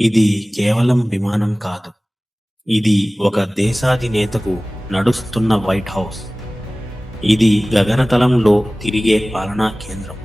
ఇది కేవలం విమానం కాదు. ఇది ఒక దేశాధినేతకు నడుస్తున్న వైట్ హౌస్. ఇది గగనతలంలో తిరిగే పాలనా కేంద్రం.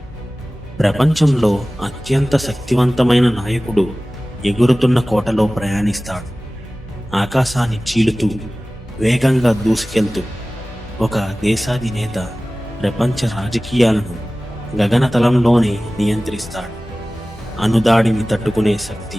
ప్రపంచంలో అత్యంత శక్తివంతమైన నాయకుడు ఎగురుతున్న కోటలో ప్రయాణిస్తాడు. ఆకాశాన్ని చీలుతూ వేగంగా దూసుకెళ్తూ ఒక దేశాధినేత ప్రపంచ రాజకీయాలను గగనతలంలోనే నియంత్రిస్తాడు. అనుదాడిని తట్టుకునే శక్తి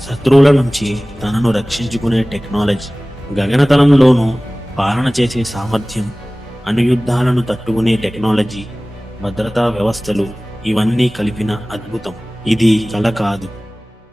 శత్రువుల నుంచి తనను రక్షించుకునే టెక్నాలజీ గగనతలంలోనూ పాలన చేసే సామర్థ్యం అనుయుద్ధాలను తట్టుకునే టెక్నాలజీ భద్రతా వ్యవస్థలు ఇవన్నీ కలిపిన అద్భుతం. ఇది కళ కాదు.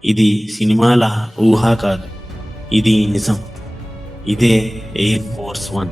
ఇది సినిమాల ఊహ కాదు. ఇది నిజం. ఇదే ఎయిర్ ఫోర్స్ వన్.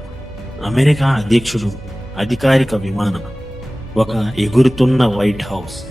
అమెరికా అధ్యక్షుడు అధికారిక విమానం. ఒక ఎగురుతున్న వైట్ హౌస్.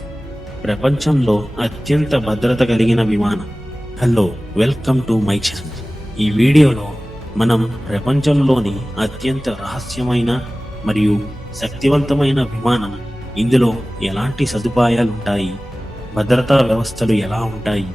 ప్రపంచంలో అత్యంత భద్రత కలిగిన విమానం. Hello welcome to my channel ఈ వీడియోలో మనం ప్రపంచంలోని అత్యంత రహస్యమైన మరియు శక్తివంతమైన విమానం ఇందులో ఎలాంటి సదుపాయాలు ఉంటాయి? భద్రతా వ్యవస్థలు ఎలా ఉంటాయి?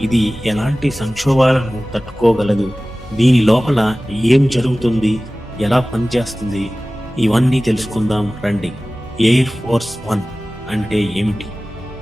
ఇది ఎలాంటి సంక్షోభాలను తట్టుకోగలదు? దీని లోపల ఏం జరుగుతుంది? ఎలా పనిచేస్తుంది? ఇవన్నీ తెలుసుకుందాం రండి. ఎయిర్ ఫోర్స్ వన్ అంటే ఏమిటి?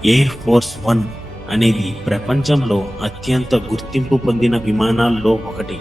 ఎయిర్ ఫోర్స్ వన్ అనేది ప్రపంచంలో అత్యంత గుర్తింపు పొందిన విమానాల్లో ఒకటి.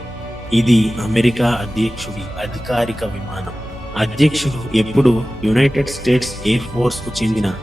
ఇది అమెరికా అధ్యక్షుడి అధికారిక విమానం. అధ్యక్షుడు ఎప్పుడు యునైటెడ్ స్టేట్స్ ఎయిర్ ఫోర్స్కు చెందిన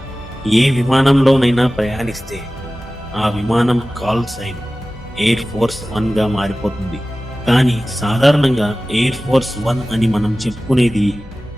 ఏ విమానంలోనైనా ప్రయాణిస్తే ఆ విమానం కాల్ సైన్ ఎయిర్ ఫోర్స్ వన్గా మారిపోతుంది. కానీ సాధారణంగా ఎయిర్ ఫోర్స్ వన్ అని మనం చెప్పుకునేది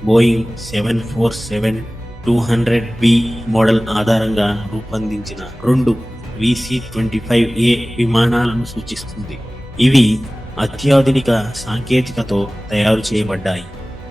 Boeing seven four seven two hundred B model ఆధారంగా రూపొందించిన రెండు విసి ట్వంటీ ఫైవ్ ఏ విమానాలను సూచిస్తుంది. ఇవి అత్యాధునిక సాంకేతికతో తయారు చేయబడ్డాయి.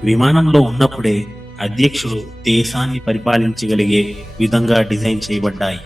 విమానంలో ఉన్నప్పుడే అధ్యక్షుడు దేశాన్ని పరిపాలించగలిగే విధంగా డిజైన్ చేయబడ్డాయి.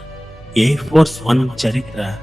ఎయిర్ ఫోర్స్ వన్ చరిత్ర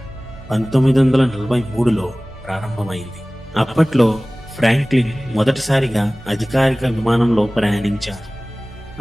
పంతొమ్మిది వందల నలభై మూడులో ప్రారంభమైంది. అప్పట్లో ఫ్రాంక్లిన్ మొదటిసారిగా అధికారిక విమానంలో ప్రయాణించారు.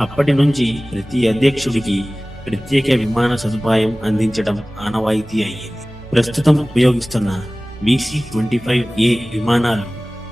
అప్పటి నుంచి ప్రతి అధ్యక్షుడికి ప్రత్యేక విమాన సదుపాయం అందించడం ఆనవాయితీ అయ్యింది. ప్రస్తుతం ఉపయోగిస్తున్న బీసీ ట్వంటీ ఫైవ్ ఏ విమానాలు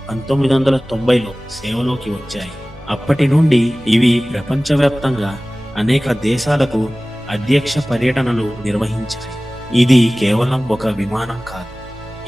పంతొమ్మిది వందల తొంభైలో సేవలోకి వచ్చాయి. అప్పటి నుండి ఇవి ప్రపంచవ్యాప్తంగా అనేక దేశాలకు అధ్యక్ష పర్యటనలు నిర్వహించాయి. ఇది కేవలం ఒక విమానం కాదు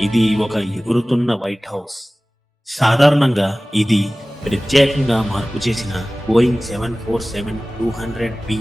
ఇది ఒక ఎగురుతున్న వైట్ హౌస్. సాధారణంగా ఇది ప్రత్యేకంగా మార్పు చేసిన Boeing seven four seven two hundred B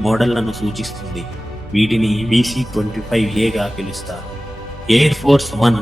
మోడళ్ళను సూచిస్తుంది. వీటిని బీసీ ట్వంటీ ఫైవ్ ఏగా పిలుస్తారు. ఎయిర్ ఫోర్స్ వన్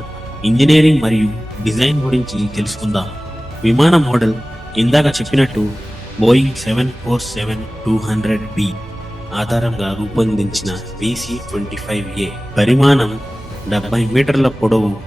ఇంజనీరింగ్ మరియు డిజైన్ గురించి తెలుసుకుందాం. విమాన మోడల్ ఇందాక చెప్పినట్టు Boeing seven four seven two hundred B ఆధారంగా రూపొందించిన బీసీ ట్వంటీ ఫైవ్ ఏ. పరిమాణం డెబ్బై మీటర్ల పొడవు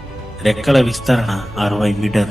రెక్కల విస్తరణ అరవై మీటర్.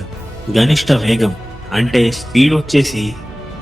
గనిష్ట వేగం అంటే స్పీడ్ వచ్చేసి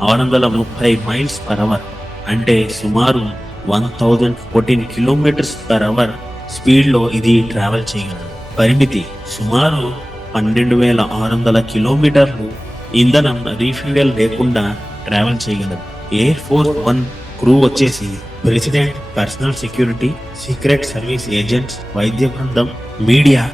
ఆరు వందల ముప్పై మైల్స్ పర్ అవర్. అంటే సుమారు one thousand fourteen kilometres per hour స్పీడ్లో ఇది ట్రావెల్ చేయగలదు. పరిమితి సుమారు పన్నెండు వేల ఆరు వందల కిలోమీటర్లు ఇంధనం రీఫ్యూయల్ లేకుండా ట్రావెల్ చేయగలదు. ఎయిర్ ఫోర్స్ వన్ క్రూ వచ్చేసి president personal security secret service agents వైద్య బృందం మీడియా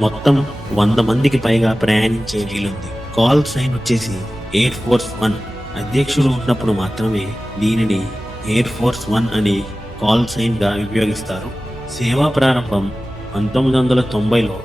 మొత్తం వంద మందికి పైగా ప్రయాణించే వీలుంది. కాల్ సైన్ వచ్చేసి ఎయిర్ ఫోర్స్ వన్ అధ్యక్షుడు ఉన్నప్పుడు మాత్రమే దీనిని ఎయిర్ ఫోర్స్ వన్ అనే కాల్ సైన్గా ఉపయోగిస్తారు. సేవా ప్రారంభం పంతొమ్మిది వందల తొంభైలో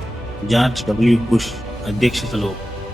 జార్జ్ డబ్ల్యూ బుష్ అధ్యక్షతలో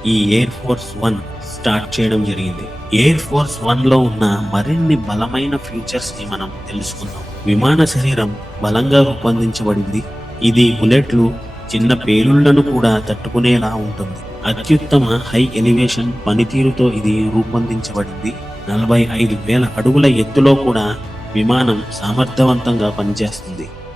ఈ ఎయిర్ ఫోర్స్ వన్ స్టార్ట్ చేయడం జరిగింది. ఎయిర్ ఫోర్స్ వన్లో ఉన్న మరిన్ని బలమైన ఫీచర్స్ని మనం తెలుసుకుందాం. విమాన శరీరం బలంగా రూపొందించబడింది. ఇది బుల్లెట్లు చిన్న పేలుళ్ళను కూడా తట్టుకునేలా ఉంటుంది. అత్యుత్తమ హై ఎలివేషన్ పనితీరుతో ఇది రూపొందించబడింది. నలభై ఐదు వేల అడుగుల ఎత్తులో కూడా విమానం సమర్థవంతంగా పనిచేస్తుంది.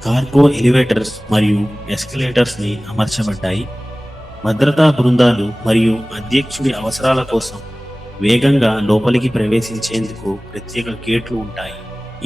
కార్గో ఎలివేటర్స్ మరియు ఎస్కలేటర్స్ని అమర్చబడ్డాయి. భద్రతా బృందాలు మరియు అధ్యక్షుడి అవసరాల కోసం వేగంగా లోపలికి ప్రవేశించేందుకు ప్రత్యేక గేట్లు ఉంటాయి.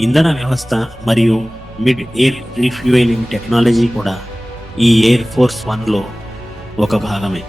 ఇంధన వ్యవస్థ మరియు మిడ్ ఎయిర్ రీఫ్యూయలింగ్ టెక్నాలజీ కూడా ఈ ఎయిర్ ఫోర్స్ వన్లో ఒక భాగమే.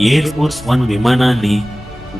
ఎయిర్ ఫోర్స్ వన్ విమానాన్ని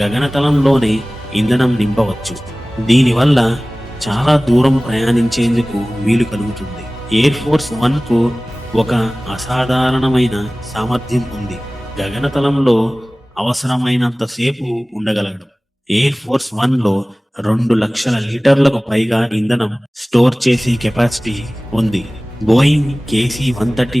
గగనతలంలోనే ఇంధనం నింపవచ్చు. దీనివల్ల చాలా దూరం ప్రయాణించేందుకు వీలు కలుగుతుంది. ఎయిర్ ఫోర్స్ వన్కు ఒక అసాధారణమైన సామర్థ్యం ఉంది. గగనతలంలో అవసరమైనంతసేపు ఉండగలగడం. ఎయిర్ ఫోర్స్ వన్లో రెండు లక్షల లీటర్లకు పైగా ఇంధనం స్టోర్ చేసే కెపాసిటీ ఉంది. Boeing KC one thirty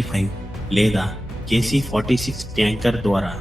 five లేదా కేసీ ఫార్టీ సిక్స్ ట్యాంకర్ ద్వారా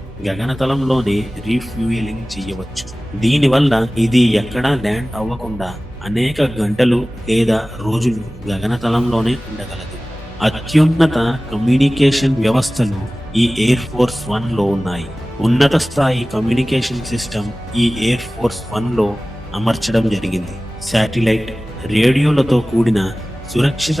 గగనతలంలోనే రీఫ్యూయలింగ్ చేయవచ్చు. దీనివల్ల ఇది ఎక్కడా ల్యాండ్ అవ్వకుండా అనేక గంటలు లేదా రోజులు గగనతలంలోనే ఉండగలదు. అత్యున్నత కమ్యూనికేషన్ వ్యవస్థలు ఈ ఎయిర్ ఫోర్స్ వన్లో ఉన్నాయి. ఉన్నత స్థాయి కమ్యూనికేషన్ సిస్టమ్ ఈ ఎయిర్ ఫోర్స్ వన్లో అమర్చడం జరిగింది. శాటిలైట్ రేడియోలతో కూడిన సురక్షిత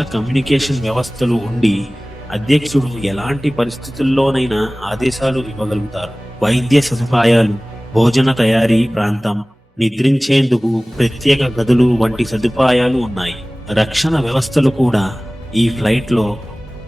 కమ్యూనికేషన్ వ్యవస్థలు ఉండి అధ్యక్షుడు ఎలాంటి పరిస్థితుల్లోనైనా ఆదేశాలు ఇవ్వగలుగుతారు. వైద్య సదుపాయాలు భోజన తయారీ ప్రాంతం నిద్రించేందుకు ప్రత్యేక గదులు వంటి సదుపాయాలు ఉన్నాయి. రక్షణ వ్యవస్థలు కూడా ఈ ఫ్లైట్లో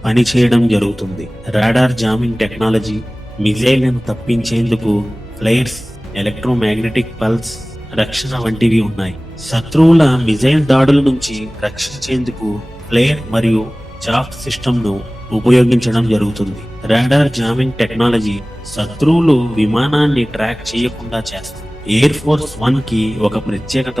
పనిచేయడం జరుగుతుంది. రాడార్ జామింగ్ టెక్నాలజీ మిజైళ్ళను తప్పించేందుకు ఫ్లైట్స్ ఎలక్ట్రోమాగ్నెటిక్ పల్స్ రక్షణ వంటివి ఉన్నాయి. శత్రువుల మిజైల్ దాడుల నుంచి రక్షించేందుకు ఫ్లేర్ మరియు చాఫ్ సిస్టమ్ను ఉపయోగించడం జరుగుతుంది. రాడార్ జామింగ్ టెక్నాలజీ శత్రువులు విమానాన్ని ట్రాక్ చేయకుండా చేస్తుంది. ఎయిర్ ఫోర్స్ వన్కి ఒక ప్రత్యేకత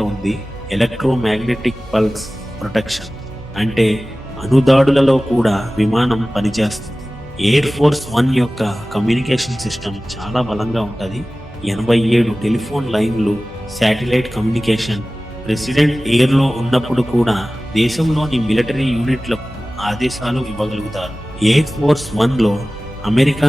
ఉంది. ఎలక్ట్రోమాగ్నెటిక్ పల్స్ ప్రొటెక్షన్ అంటే అణుదాడులలో కూడా విమానం పనిచేస్తుంది. ఎయిర్ ఫోర్స్ వన్ యొక్క కమ్యూనికేషన్ సిస్టమ్ చాలా బలంగా ఉంటుంది. ఎనభై ఏడు టెలిఫోన్ లైన్లు శాటిలైట్ కమ్యూనికేషన్ ప్రెసిడెంట్ ఎయిర్లో ఉన్నప్పుడు కూడా దేశంలోని మిలిటరీ యూనిట్లకు ఆదేశాలు ఇవ్వగలుగుతారు. ఎయిర్ ఫోర్స్ వన్లో అమెరికా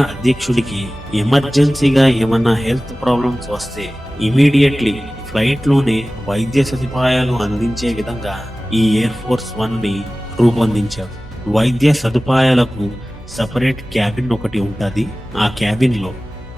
అధ్యక్షుడికి ఎమర్జెన్సీగా ఏమన్నా హెల్త్ ప్రాబ్లమ్స్ వస్తే ఇమీడియట్లీ ఫ్లైట్లోనే వైద్య సదుపాయాలు అందించే విధంగా ఈ ఎయిర్ ఫోర్స్ వన్ని రూపొందించారు. వైద్య సదుపాయాలకు సపరేట్ క్యాబిన్ ఒకటి ఉంటుంది. ఆ క్యాబిన్లో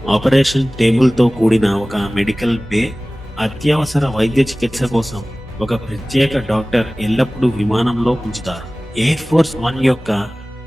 ఆపరేషన్ టేబుల్తో కూడిన ఒక మెడికల్ బే అత్యవసర వైద్య చికిత్స కోసం ఒక ప్రత్యేక డాక్టర్ ఎల్లప్పుడూ విమానంలో ఉంచుతారు. ఎయిర్ ఫోర్స్ వన్ యొక్క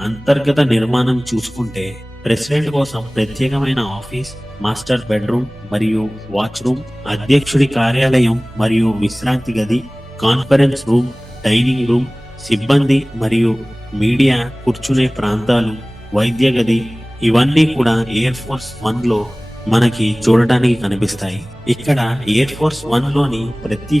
అంతర్గత నిర్మాణం చూసుకుంటే ప్రెసిడెంట్ కోసం ప్రత్యేకమైన ఆఫీస్ మాస్టర్ బెడ్రూమ్ మరియు వాచ్ రూమ్ అధ్యక్షుడి కార్యాలయం మరియు విశ్రాంతి గది కాన్ఫరెన్స్ రూమ్ డైనింగ్ రూమ్ సిబ్బంది మరియు మీడియా కూర్చునే ప్రాంతాలు వైద్య గది ఇవన్నీ కూడా ఎయిర్ ఫోర్స్ వన్లో మనకి చూడటానికి కనిపిస్తాయి. ఇక్కడ ఎయిర్ ఫోర్స్ వన్లోని ప్రతి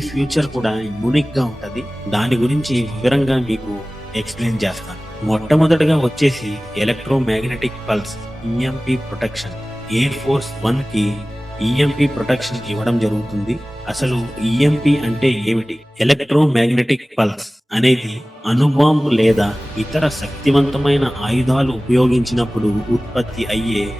ఫ్యూచర్ కూడా యూనిక్గా ఉంటుంది. దాని గురించి వివరంగా మీకు ఎక్స్ప్లెయిన్ చేస్తాను. మొట్టమొదటిగా వచ్చేసి electromagnetic pulse EMP protection. Air force వన్కి ఈఎంపి ప్రొటెక్షన్ ఇవ్వడం జరుగుతుంది. అసలు ఈఎంపి అంటే ఏమిటి? ఎలక్ట్రోమాగ్నెటిక్ పల్స్ అనేది అణుబాంబు లేదా ఇతర శక్తివంతమైన ఆయుధాలు ఉపయోగించినప్పుడు ఉత్పత్తి అయ్యే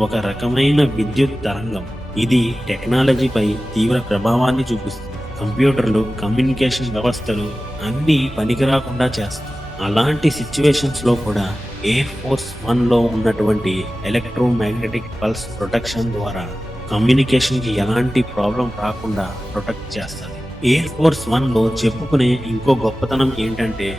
ఒక రకమైన విద్యుత్ తరంగం. ఇది టెక్నాలజీపై తీవ్ర ప్రభావాన్ని చూపిస్తుంది. కంప్యూటర్లు కమ్యూనికేషన్ వ్యవస్థలు అన్నీ పనికిరాకుండా చేస్తాయి. అలాంటి సిచ్యువేషన్స్లో కూడా ఎయిర్ ఫోర్స్ వన్లో ఉన్నటువంటి ఎలక్ట్రోమాగ్నెటిక్ పల్స్ ప్రొటెక్షన్ ద్వారా కమ్యూనికేషన్కి ఎలాంటి ప్రాబ్లం రాకుండా ప్రొటెక్ట్ చేస్తుంది. ఎయిర్ ఫోర్స్ వన్లో చెప్పుకునే ఇంకో గొప్పతనం ఏంటంటే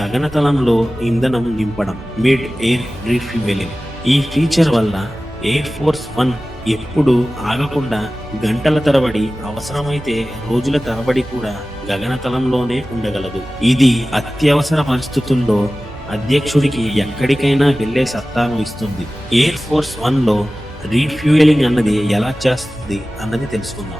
గగనతలంలో ఇంధనం నింపడం మిడ్ ఎయిర్ రీఫ్యూవెలింగ్ ఈ ఫీచర్ వల్ల ఎయిర్ ఫోర్స్ వన్ ఎప్పుడు ఆగకుండా గంటల తరబడి అవసరమైతే రోజుల తరబడి కూడా గగనతలంలోనే ఉండగలదు. ఇది అత్యవసర పరిస్థితుల్లో అధ్యక్షుడికి ఎక్కడికైనా వెళ్ళే సత్తాను ఇస్తుంది. ఎయిర్ ఫోర్స్ వన్లో రీఫ్యూయలింగ్ అన్నది ఎలా చేస్తుంది అన్నది తెలుసుకుందాం.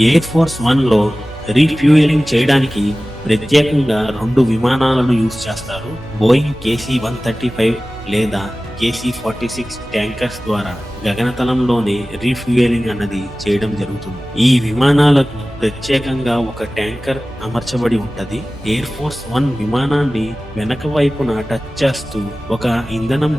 ఎయిర్ ఫోర్స్ వన్లో రీఫ్యూయలింగ్ చేయడానికి ప్రత్యేకంగా రెండు విమానాలను యూజ్ చేస్తారు. Boeing KC one thirty five లేదా కేసీ ఫార్టీ సిక్స్ ట్యాంకర్స్ ద్వారా గగనతలంలోనే రీఫ్యూయలింగ్ అన్నది చేయడం జరుగుతుంది. ఈ విమానాలకు ప్రత్యేకంగా ఒక ట్యాంకర్ అమర్చబడి ఉంటది. ఎయిర్ ఫోర్స్ వన్ విమానాన్ని వెనక వైపున టచ్ చేస్తూ ఒక ఇంధనం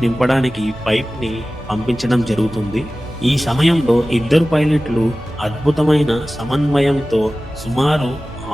నింపడానికి పైప్ని పంపించడం జరుగుతుంది. ఈ సమయంలో ఇద్దరు పైలట్లు అద్భుతమైన సమన్వయంతో సుమారు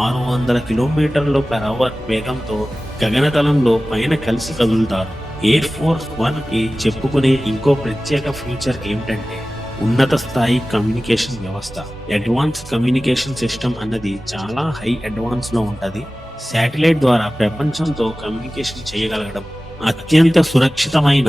ఆరు వందల కిలోమీటర్ల పర్ అవర్ వేగంతో గగనతలంలో పైన కలిసి కదులుతారు. ఎయిర్ ఫోర్స్ వన్కి చెప్పుకునే ఇంకో ప్రత్యేక ఫీచర్ ఏమిటంటే ఉన్నత స్థాయి కమ్యూనికేషన్ వ్యవస్థ. అడ్వాన్స్ కమ్యూనికేషన్ సిస్టమ్ అన్నది చాలా హై అడ్వాన్స్లో ఉంటుంది. శాటిలైట్ ద్వారా ప్రపంచంతో కమ్యూనికేషన్ చేయగలగడం అత్యంత సురక్షితమైన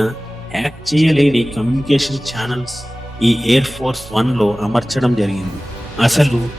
హ్యాక్ చేయలేని కమ్యూనికేషన్ ఛానల్స్ ఈ ఎయిర్ ఫోర్స్ వన్లో అమర్చడం జరిగింది. అసలు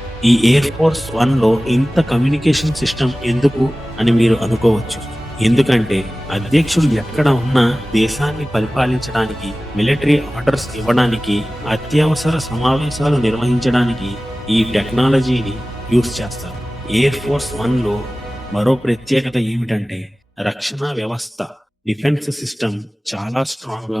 ఈ ఎయిర్ ఫోర్స్ వన్లో ఇంత కమ్యూనికేషన్ సిస్టమ్ ఎందుకు అని మీరు అనుకోవచ్చు. ఎందుకంటే అధ్యక్షుడు ఎక్కడ ఉన్నా దేశాన్ని పరిపాలించడానికి మిలిటరీ ఆర్డర్స్ ఇవ్వడానికి అత్యవసర సమావేశాలు నిర్వహించడానికి ఈ టెక్నాలజీని యూస్ చేస్తారు. ఎయిర్ ఫోర్స్ వన్లో మరో ప్రత్యేకత ఏమిటంటే రక్షణ వ్యవస్థ డిఫెన్స్ సిస్టమ్ చాలా స్ట్రాంగ్గా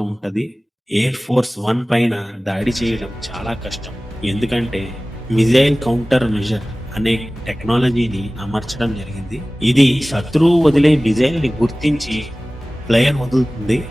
ఉంటుంది. ఎయిర్ ఫోర్స్ వన్ పైన దాడి చేయడం చాలా కష్టం. ఎందుకంటే మిజైల్ కౌంటర్ మెజర్ అనే టెక్నాలజీని అమర్చడం జరిగింది. ఇది శత్రువు వదిలే డిజైన్ని గుర్తించి ప్లేయర్ వదులుతుంది.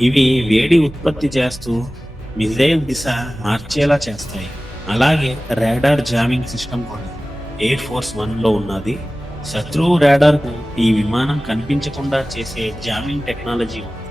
ఇవి వేడి ఉత్పత్తి చేస్తూ మిజైల్ దిశ మార్చేలా చేస్తాయి. అలాగే రాడార్ జామింగ్ సిస్టమ్ కూడా ఎయిర్ ఫోర్స్ వన్లో ఉన్నది. శత్రువు రాడార్కు ఈ విమానం కనిపించకుండా చేసే జామింగ్ టెక్నాలజీ ఉంది.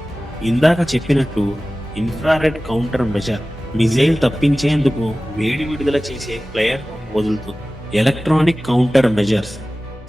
ఇందాక చెప్పినట్టు ఇన్ఫ్రారెడ్ కౌంటర్ మెజర్ మిజైల్ తప్పించేందుకు వేడి విడుదల చేసే ప్లేయర్ వదులుతుంది. Electronic counter measures.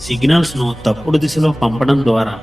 సిగ్నల్స్ను తప్పుడు దిశలో పంపడం ద్వారా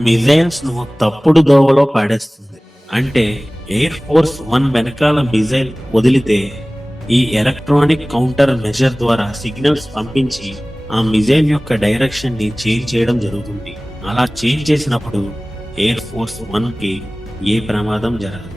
మిజైల్స్ను తప్పుడు దోవలో పాడేస్తుంది. అంటే ఎయిర్ ఫోర్స్ వన్ వెనకాల మిజైల్ వదిలితే ఈ ఎలక్ట్రానిక్ కౌంటర్ మెజర్ ద్వారా సిగ్నల్స్ పంపించి ఆ మిజైల్ యొక్క డైరెక్షన్ని చేంజ్ చేయడం జరుగుతుంది. అలా చేంజ్ చేసినప్పుడు ఎయిర్ ఫోర్స్ వన్కి ఏ ప్రమాదం జరగదు.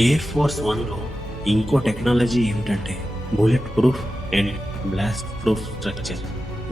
ఎయిర్ ఫోర్స్ వన్లో ఇంకో టెక్నాలజీ ఏమిటంటే bullet proof and blast proof structure.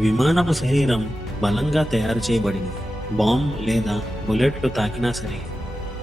విమానపు శరీరం బలంగా తయారు చేయబడింది బాంబ్ లేదా బుల్లెట్లు తాకినా సరే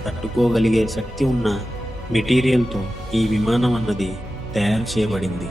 తట్టుకోగలిగే శక్తి ఉన్న మెటీరియల్తో ఈ విమానం అన్నది తయారు చేయబడింది.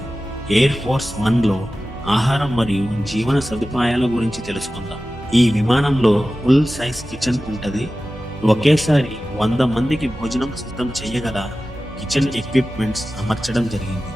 ఎయిర్ ఫోర్స్ వన్లో ఆహారం మరియు జీవన సదుపాయాల గురించి తెలుసుకుందాం. ఈ విమానంలో ఫుల్ సైజ్ కిచెన్ ఉంటుంది. ఒకేసారి వంద మందికి భోజనం సిద్ధం చేయగల కిచెన్ ఎక్విప్మెంట్స్ అమర్చడం జరిగింది.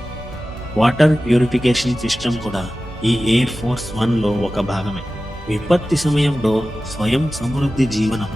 వాటర్ ప్యూరిఫికేషన్ సిస్టమ్ కూడా ఈ ఎయిర్ ఫోర్స్ వన్లో ఒక భాగమే. విపత్తి సమయంలో స్వయం సమృద్ధి జీవనం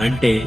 అంటే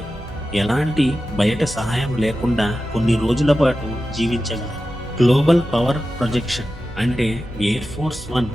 ఎలాంటి బయట సహాయం లేకుండా కొన్ని రోజుల పాటు జీవించగలరు గ్లోబల్ పవర్ ప్రొజెక్షన్ అంటే ఎయిర్ ఫోర్స్ వన్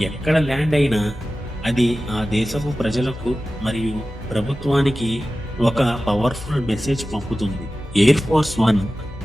ఎక్కడ ల్యాండ్ అయినా అది ఆ దేశపు ప్రజలకు మరియు ప్రభుత్వానికి ఒక పవర్ఫుల్ మెసేజ్ పంపుతుంది. Air force one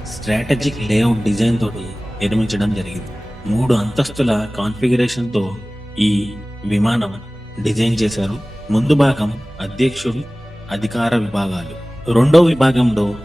strategic layout design తోటి నిర్మించడం జరిగింది. మూడు అంతస్తుల కాన్ఫిగరేషన్తో ఈ విమానం డిజైన్ చేశారు. ముందు భాగం అధ్యక్షుడు అధికార విభాగాలు. రెండో విభాగంలో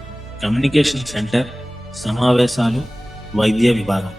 కమ్యూనికేషన్ సెంటర్ సమావేశాలు వైద్య విభాగం.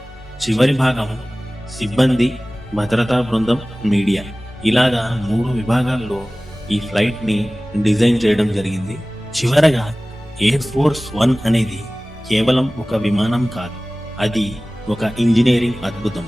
చివరి భాగం సిబ్బంది భద్రతా బృందం మీడియా. ఇలాగా మూడు విభాగాల్లో ఈ ఫ్లైట్ని డిజైన్ చేయడం జరిగింది. చివరగా ఎయిర్ ఫోర్స్ వన్ అనేది కేవలం ఒక విమానం కాదు. అది ఒక ఇంజనీరింగ్ అద్భుతం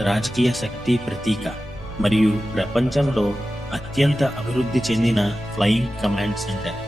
రాజకీయ శక్తి ప్రతీక మరియు ప్రపంచంలో అత్యంత అభివృద్ధి చెందిన ఫ్లయింగ్ కమాండ్ సెంటర్.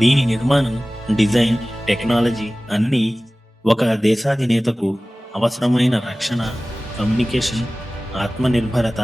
దీని నిర్మాణం డిజైన్ టెక్నాలజీ అన్నీ ఒక దేశాధినేతకు అవసరమైన రక్షణ కమ్యూనికేషన్ ఆత్మనిర్భరత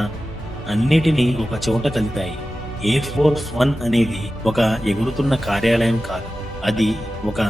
అన్నిటినీ ఒక చోట కలిపాయి. ఎయిర్ ఫోర్స్ వన్ అనేది ఒక ఎగురుతున్న కార్యాలయం కాదు అది ఒక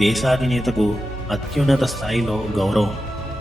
దేశాధినేతకు అత్యున్నత స్థాయిలో గౌరవం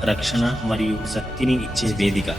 రక్షణ మరియు శక్తిని ఇచ్చే వేదిక.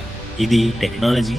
ఇది టెక్నాలజీ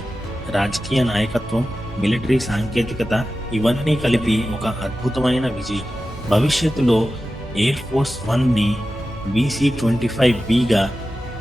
రాజకీయ నాయకత్వం మిలిటరీ సాంకేతికత ఇవన్నీ కలిపి ఒక అద్భుతమైన విజయం. భవిష్యత్తులో ఎయిర్ ఫోర్స్ వన్ని బీసీ ట్వంటీ ఫైవ్ బిగా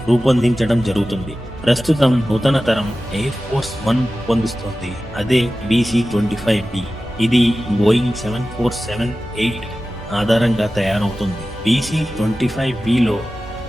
రూపొందించడం జరుగుతుంది. ప్రస్తుతం నూతన తరం ఎయిర్ ఫోర్స్ వన్ రూపొందిస్తుంది. అదే బీసీ ట్వంటీ ఫైవ్ బి ఇది Boeing seven four seven eight ఆధారంగా తయారవుతుంది. బీసీ ట్వంటీ ఫైవ్ బిలో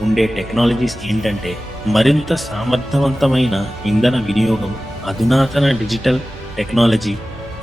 ఉండే టెక్నాలజీస్ ఏంటంటే మరింత సమర్థవంతమైన ఇంధన వినియోగం అధునాతన డిజిటల్ టెక్నాలజీ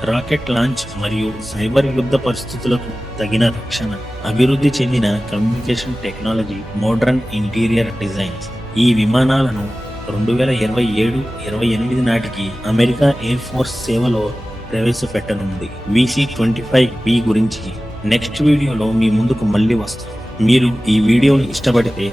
రాకెట్ లాంచ్ మరియు సైబర్ యుద్ధ పరిస్థితులకు తగిన రక్షణ అభివృద్ధి చెందిన communication technology modern interior designs ఈ విమానాలను రెండు వేల ఇరవై ఏడు ఇరవై ఎనిమిది నాటికి అమెరికా ఎయిర్ ఫోర్స్ సేవలో ప్రవేశపెట్టనుంది. విసి ట్వంటీ ఫైవ్ బి గురించి నెక్స్ట్ వీడియోలో మీ ముందుకు మళ్ళీ వస్తాం మీరు ఈ వీడియోని ఇష్టపడితే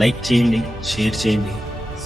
లైక్ చేయండి షేర్ చేయండి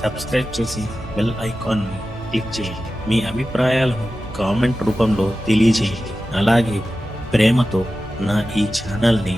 సబ్స్క్రైబ్ చేసి బెల్ ఐకాన్ని క్లిక్ చేయండి. మీ అభిప్రాయాలను కామెంట్ రూపంలో తెలియజేయండి. అలాగే ప్రేమతో నా ఈ ఛానల్ని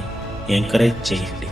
ఎంకరేజ్ చేయండి.